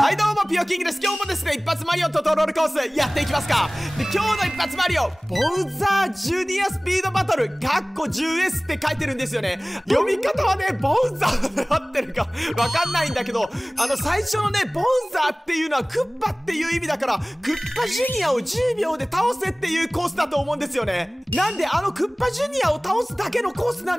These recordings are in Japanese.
はいどうもピオキングです。今日もですね一発マリオとトロールコースやっていきますか。で今日の一発マリオボウザージュニアスピードバトルカッコ 10S って書いてるんですよね。読み方はねボウザーで合ってるか わかんないんだけどあの最初のねボウザーっていうのはクッパっていう意味だからクッパジュニアを10秒で倒せっていうコースだと思うんですよね。なんであのクッパジュニアを倒すだけのコースな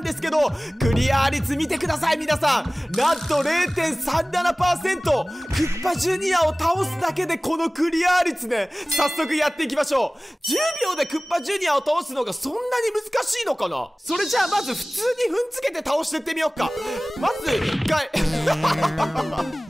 んですけどクリア率見てください皆さん。なんと0.37%クッパジュニアを倒すだけでこのクリア率ね早速やっていきましょう。10秒でクッパジュニアを倒すのがそんなに難しいのかな？それじゃあまず普通に踏んづけて倒してってみようか。まず1回。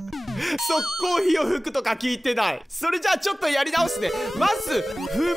速攻火を吹くとか聞いてない。それじゃあちょっとやり直すね。まず踏む。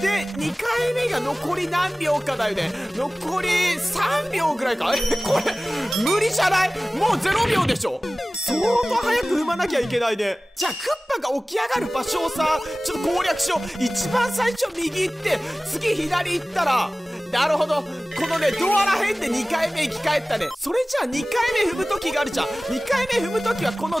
で2回目が残り何秒かだよね。残り3秒ぐらいか。えこれ無理じゃない？もう0秒でしょ。相当早く踏まなきゃいけないね。じゃあクッパが起き上がる場所をさちょっと攻略しよう。一番最初右行って次左行ったら。なるほど。このねドアらへんで2回目生き返ったね。それじゃあ2回目踏む時があるじゃん。2回目踏む時はこの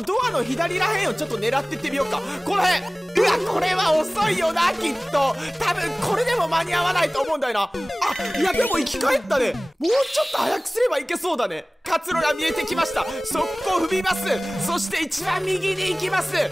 ドアの左らへんをちょっと狙ってってみようか。この辺。うわこれは遅いよなきっと。多分これでも間に合わないと思うんだよな。あいやでも生き返ったね。もうちょっと早くすればいけそうだね。活路が見えてきました。速攻踏みます。そして一番右に行きます。で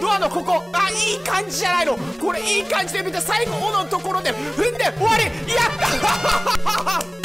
ドアのここ。あいい感じじゃないの。これいい感じで見て最後「お」のところで踏んで終わり。やった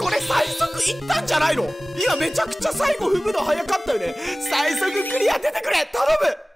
これ最速いったんじゃないの。今めちゃくちゃ最後踏むの早かったよね。最速クリア出てくれ。頼む。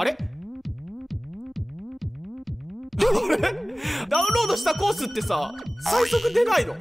あれ？ダウンロードしたコースってさ最速出ないの？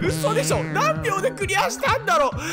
嘘でしょ？何秒でクリアしたんだろう？くっそ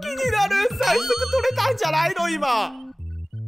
気になる！最速取れたんじゃないの？今。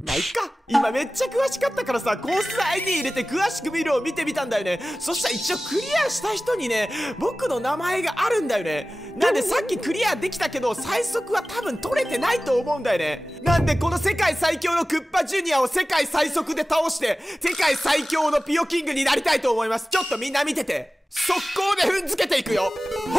まあいっか。今めっちゃ詳しかったからさコース ID 入れて詳しく見るを見てみたんだよね。そしたら一応クリアした人にね僕の名前があるんだよね。なんでさっきクリアできたけど最速は多分取れてないと思うんだよね。なんでこの世界最強のクッパジュニアを世界最速で倒して世界最強のピオキングになりたいと思います。ちょっとみんな見てて。速攻で踏んづけていくよ。ほ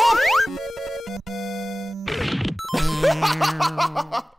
っ！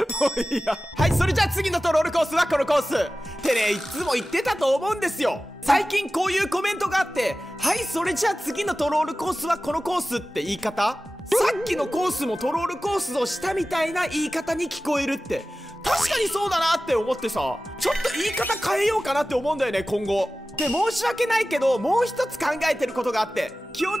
もういいや。はいそれじゃあ次のトロールコースはこのコース。ってねいつも言ってたと思うんですよ。最近こういうコメントがあってはいそれじゃあ次のトロールコースはこのコースって言い方？さっきのコースもトロールコースをしたみたいな言い方に聞こえるって。確かにそうだなって思ってさ。ちょっと言い方変えようかなって思うんだよね今後。で申し訳ないけどもう一つ考えてることがあって。基本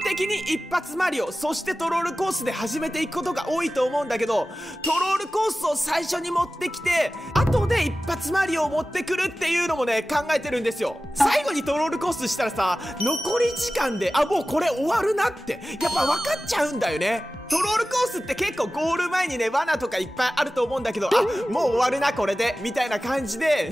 的に一発マリオそしてトロールコースで始めていくことが多いと思うんだけどトロールコースを最初に持ってきて後で一発マリオを持ってくるっていうのもね考えてるんですよ。最後にトロールコースしたらさ残り時間であもうこれ終わるなってやっぱ分かっちゃうんだよね。トロールコースって結構ゴール前にね罠とかいっぱいあると思うんだけどあもう終わるなこれでみたいな感じで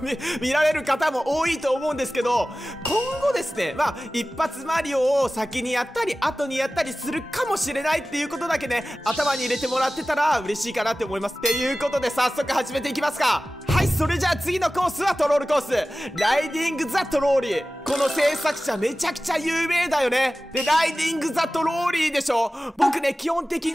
見られる方も多いと思うんですけど今後ですねまあ一発マリオを先先にやったり後にやったりするかもしれないっていうことだけね頭に入れてもらってたら嬉しいかなって思います。っていうことで早速始めていきますか。はいそれじゃあ次のコースはトロールコース。 Riding the Trolley。この制作者めちゃくちゃ有名だよね。で Riding the Trolley でしょ。僕ね基本的に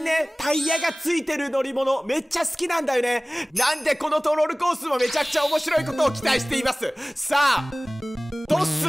ねタイヤがついてる乗り物めっちゃ好きなんだよね。なんでこのトロールコースもめちゃくちゃ面白いことを期待しています。さあ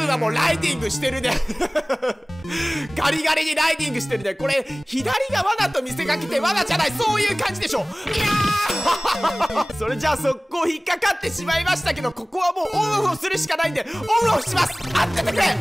ーはもうライディングしてるね。ガリガリにライディングしてるね。これ左が罠と見せかけて罠じゃない。そういう感じでしょ。いやー。それじゃあ速攻引っかかってしまいましたけどここはもうオンオフをするしかないんでオンオフします。当ててくれ。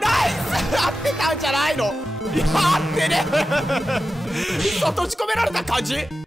ナイス。合ってたんじゃないの。いや合ってね。嘘閉じ込められた感じ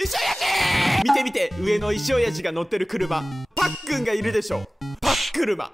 石親父見て見て上の石親父が乗ってる車。パックンがいるでしょ。パッ車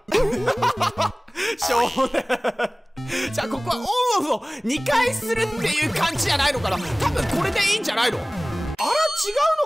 少年じゃあここはオンオフを2回するっていう感じじゃないのかな。多分これでいいんじゃないの。あら違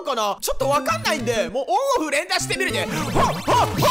うのかな。ちょっとわかんないんでもうオンオフ連打してみるね。はっはっはっ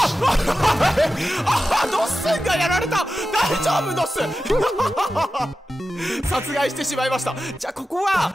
あドッスンがやられた大丈夫ドッスン殺害してしまいましたじゃあここは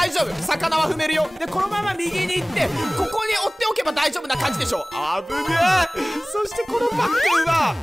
大丈夫。魚は踏めるよ。でこのまま右に行ってここに追っておけば大丈夫な感じでしょ危ねえ。そしてこのパックンは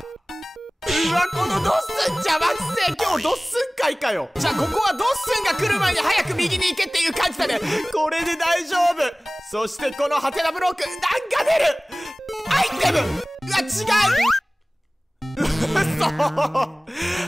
うわこのドッスン邪魔くせえ。今日ドッスン回かよ。じゃあここはドッスンが来る前に早く右に行けっていう感じだね。これで大丈夫。そしてこのハテナブロックなんか出る。アイテム。うわ違う。嘘。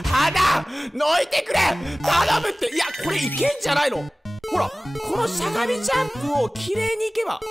花抜いてくれ。頼むって。いやこれいけんじゃないの？ほらこのしゃがみジャンプを綺麗にいけばはい。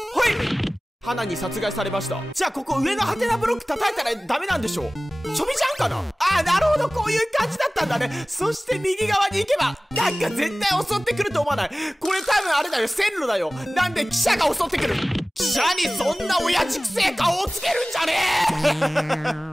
花に殺害されました。じゃあここ上のハテナブロック叩いたらダメなんでしょう。ちょびじゃんかな？あーなるほど。こういう感じだったんだね。そして右側に行けばなんか絶対襲ってくると思わない。これ多分あれだよ。線路だよ。なんで汽車が襲ってくる。汽車にそんな親父くせえ顔をつけるんじゃねえ。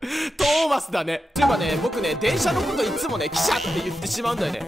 トーマスだね。といえばね僕ね電車のこといつもね汽車って言ってしまうんだよね。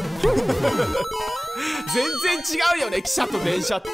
全然違うよね汽車と電車って。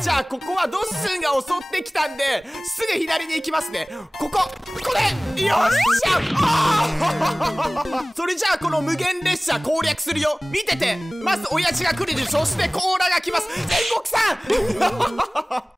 じゃあここはドッスンが襲ってきたんですぐ左に行きますね。こここれよっしゃ!あそれじゃあこの無限列車攻略するよ。見ててまず親父が来るそして甲羅が来ます。全国さん!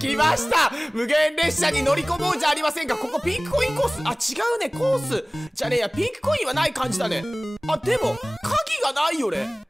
来ました。無限列車に乗り込もうじゃありませんか。ここピンクコインコース。あ違うね。コース。じゃねえや。ピンクコインはない感じだね。あでも鍵がないよね。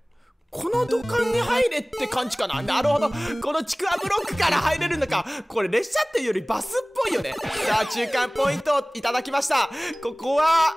この土管に入れって感じかな。なるほど。このちくわブロックから入れるのか。これ列車っていうよりバスっぽいよね。さあ中間ポイントいただきました。ここは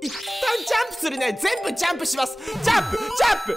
一旦ジャンプするね全部ジャンプします。ジャンプジャンプ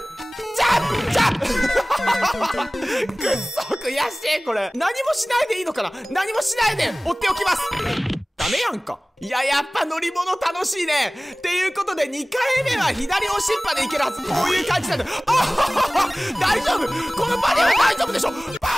ジャンプジャンプ。くっそ悔しいこれ。何もしないでいいのかな？何もしないで追っておきます。ダメやんか。いややっぱ乗り物楽しいね。っていうことで2回目は左押しっぱでいけるはず。こういう感じなんだ。あ 大丈夫。この場では大丈夫でしょ。パ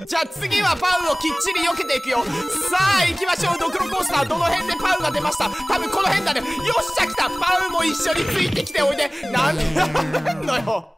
ウじゃあ次はパウをきっちり避けていくよ。さあ行きましょう。ドクロコースターどの辺でパウが出ました。多分この辺だね。よっしゃ来た。パウも一緒についてきておいで。なんでなんのよ。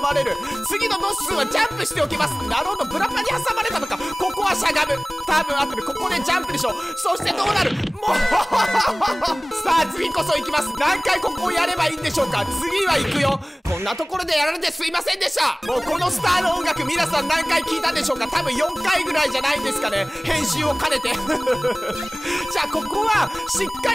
まれる。次のドッスンはジャンプしておきます。なるほどブラパに挟まれたのか。ここはしゃがむ。多分あとでここでジャンプでしょそしてどうなる？もう さあ次こそ行きます。何回ここをやればいいんでしょうか。次は行くよ。こんなところでやられてすいませんでした。もうこのスターの音楽皆さん何回聞いたんでしょうか。多分4回ぐらいじゃないですかね。編集を兼ねて。じゃあここはしっか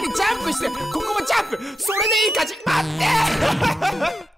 りジャンプしてここもジャンプ。それでいい感じ。待って！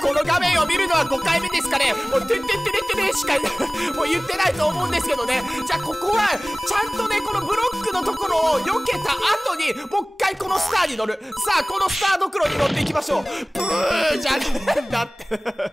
この画面を見るのは5回目ですかね。もう「てってってれってれ」しかもう言ってないと思うんですけどね。じゃあここはちゃんとねこのブロックのところを避けた後にもう一回このスターに乗る。さあこのスタードクロに乗っていきましょう。ブーじゃねえんだって。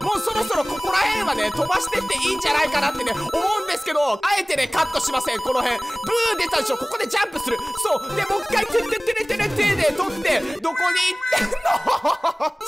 もうそろそろここら辺はね飛ばしてっていいんじゃないかなってね思うんですけどあえてねカットしません。この辺。ブー出たでしょ。ここでジャンプする。そう。でもう一回「てってってれってれって」で取ってどこに行ってんの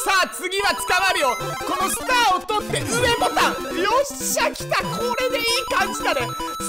さあ次は捕まるよこのスターを取って上ボタンよっしゃ来たこれでいい感じだね。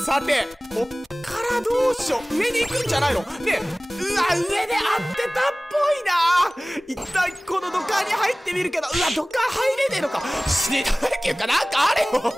さてこっからどうしよう。上に行くんじゃないの。ねうわ上で合ってたっぽいな。一旦この土管に入ってみるけどうわ土管入れねえのか。死ねたっていうかなんかあれよ。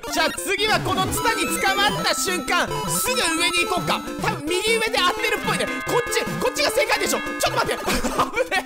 じゃあ次はこのツタに捕まった瞬間すぐ上に行こうか。多分右上で合ってるっぽいね。こっちこっちが正解でしょ。ちょっと待って。危ね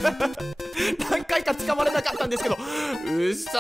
え。回か捕まれなかったんですけどうそ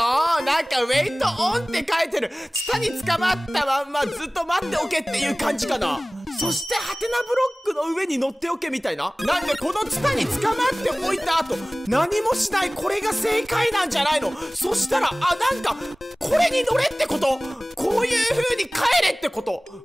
なんかウェイトオンって書いてる。ツタに捕まったまんまずっと待っておけっていう感じかな。そしてハテナブロックの上に乗っておけみたいな。なんでこのツタに捕まっておいた後何もしないこれが正解なんじゃないの。そしたらあなんかこれに乗れってこと。こういう風に帰れってこと。面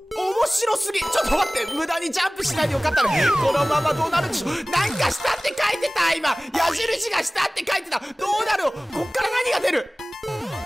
白すぎ。ちょっと待って無駄にジャンプしないでよかったね。このままどうなるんでしょう。なんかしたって書いてた今。矢印がしたって書いてた。どうなる？こっから何が出る？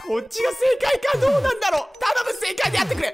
こっちが正解かどうなんだろう？頼む正解でやってくれ。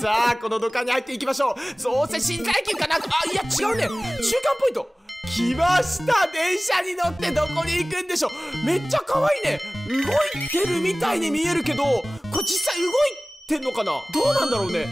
さあこの土管に入っていきましょう。どうせ新階級かな？あいや違うね。中間ポイント。来ました。電車に乗ってどこに行くんでしょう。めっちゃ可愛いね。動いてるみたいに見えるけどこれ実際動いてんのかな？どうなんだろうね。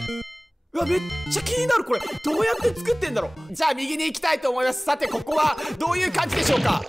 うわめっちゃ気になるこれ。どうやって作ってんだろう。じゃあ右に行きたいと思います。さてここはどういう感じでしょうか。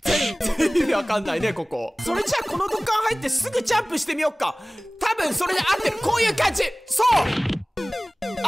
全然意味わかんないねここ。それじゃあこの土管入ってすぐジャンプしてみよっか。多分それで合ってる。こういう感じ。そう。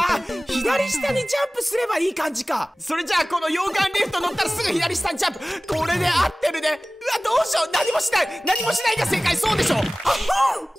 あ左下にジャンプすればいい感じか。それじゃあこの溶岩リフト乗ったらすぐ左下にジャンプ。これで合ってるね。うわどうしよう。何もしない。何もしないが正解。そうでしょ。あ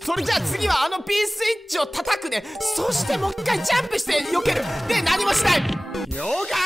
それじゃあ次はあの P スイッチを叩くね。そしてもう一回ジャンプして避ける。で何もしない。ヨガ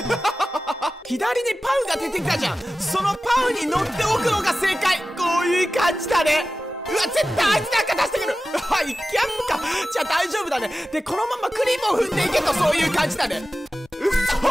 左にパウが出てきたじゃん。そのパウに乗っておくのが正解。こういう感じだね。うわ絶対あいつなんか出してくる。あいキャンプか。じゃあ大丈夫だね。でこのままクリームを踏んでいけとそういう感じだね。うそこ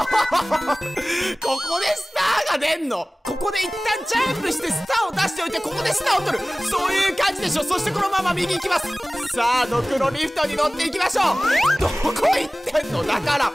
こでスターが出んの。ここで一旦ジャンプしてスターを出しておいてここでスターを取る。そういう感じでしょ。そしてこのまま右行きます。さあドクロリフトに乗っていきましょう。どこ行ってんの？だから。う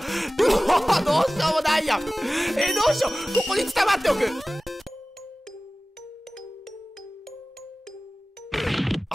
わどうしようもないやん。えどうしよう。ここに伝まっておく。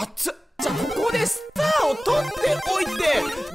熱っ。じゃあここでスターを取っておいて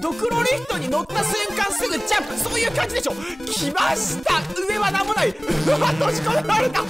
ドクロリフトに乗った瞬間すぐジャンプ。そういう感じでしょ。来ました。上は何もない。うわ閉じ込められた。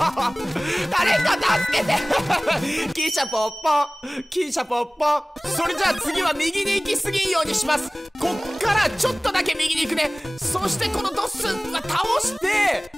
誰か助けて。キーシャポッポ。キーシャポッポ。それじゃあ次は右に行き過ぎんようにします。こっからちょっとだけ右に行くね。そしてこのドッスンは倒して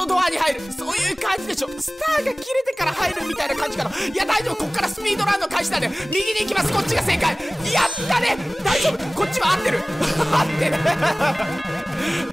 のドアに入る。そういう感じでしょ。スターが切れてから入るみたいな感じかな。いや大丈夫。こっからスピードランの開始だね右に行きます。こっちが正解。やったね。大丈夫。こっちは合ってる。合ってる。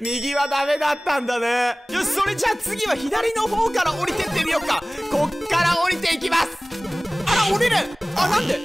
右はダメだったんだね。よしそれじゃあ次は左の方から降りてってみようか。こっから降りていきます。あら降りる。あなんで？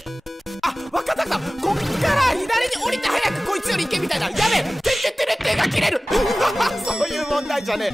あ分かった分かった。こっから左に降りて早くこいつより行けみたいな。やべえ。てってってれってが切れる。そういう問題じゃねえ。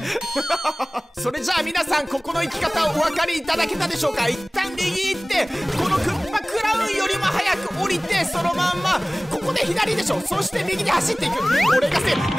それじゃあ皆さんここの行き方をお分かりいただけたでしょうか。一旦右行ってこのクッパクラウンよりも早く降りてそのまんまここで左でしょ。そして右に走っていく。俺がせなん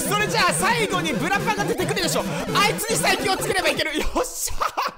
で？それじゃあ最後にブラッパが出てくるでしょ。あいつにさえ気をつければいける。よっしゃ。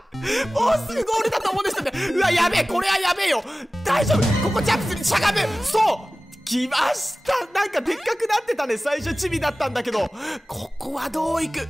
もうすぐゴールだと思うんですよね。うわやべえこれはやべえよ。大丈夫。ここジャンプする。しゃがむ。そう。来ました。なんかでっかくなってたね。最初チビだったんだけど。ここはどういく？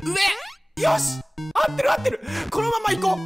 上！よし！合ってる合ってる。このまま行こう。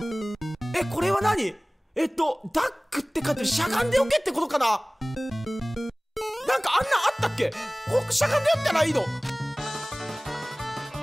えこれは何？えっとダックって書いてる。しゃがんでおけってことかな？なんかあんなんあったっけ？ここしゃがんでおったらいいの。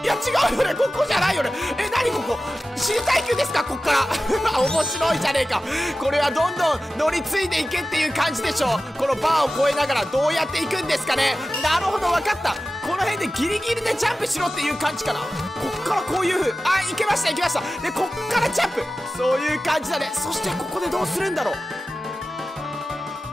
いや違うよね。ここじゃないよね。え何ここ？身体級ですか？こっから。面白いじゃねえか。これはどんどん乗り継いでいけっていう感じでしょこのバーを越えながらどうやっていくんですかね。なるほど分かった。この辺でギリギリでジャンプしろっていう感じかな。こっからこういう風あ行けました行けました。でこっからジャンプ。そういう感じだね。そしてここでどうするんだろう。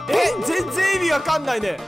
え全然意味わかんないね。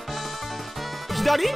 左？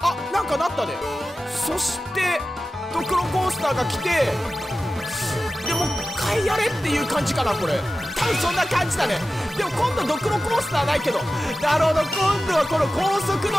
あなんかなったね。そしてドクロコースターが来てでもう一回やれっていう感じかなこれ。多分そんな感じだね。でも今度ドクロコースターないけどなるほど今度はこの高速の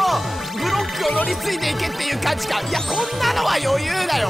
ブロックを乗り継いでいけっていう感じか。いやこんなのは余裕だよ。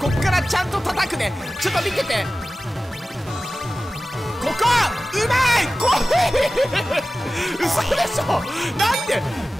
こっからちゃんと叩くね。ちょっと見てて。ここうまい！これ 嘘でしょ？なんで？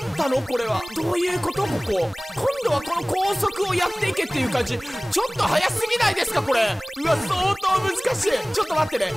なったの？これは。どういうこと？ここ。今度はこの高速をやっていけっていう感じ。ちょっと早すぎないですかこれ？うわ相当難しい。ちょっと待ってね。よ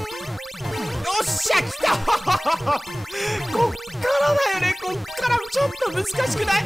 っしゃ来た。こっからだよね。こっからちょっと難しくない？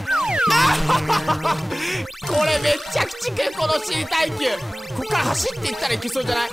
あこれめっちゃくちくこの C 耐久こっから走っていったらいけそうじゃない？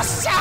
っしゃ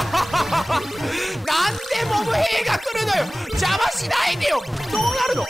なんでモブ兵が来るのよ！邪魔しないでよ！どうなるの？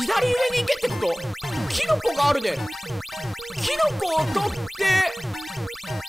左上に行けってこと？キノコがあるね。キノコを取って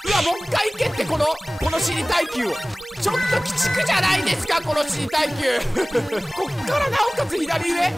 うわもう一回行けってこのこの死に耐久を。ちょっと鬼畜じゃないですかこの死に耐久。こっからなおかつ左上。やっ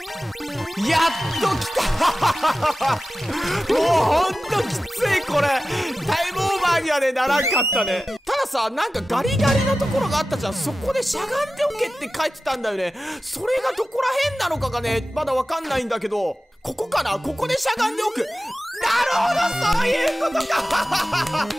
と来た。もうほんときついこれ。タイムオーバーにはねならんかったね。さなんかガリガリなところがあったじゃん。そこでしゃがんでおけって書いてたんだよね。それがどこら辺なのかがねまだわかんないんだけど。ここかな？ここでしゃがんでおく。なるほどそういうことか。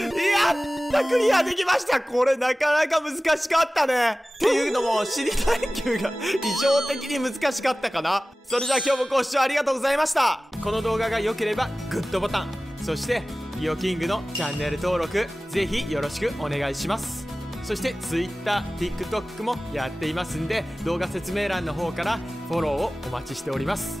やったクリアできました。これなかなか難しかったね。っていうのも知りたい級が異常的に難しかったかな。それじゃあ今日もご視聴ありがとうございました。この動画が良ければグッドボタン。そしてリオキングのチャンネル登録ぜひよろしくお願いします。そして TwitterTikTok もやっていますんで動画説明欄の方からフォローをお待ちしております。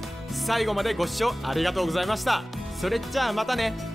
最後までご視聴ありがとうございました。それじゃあまたね。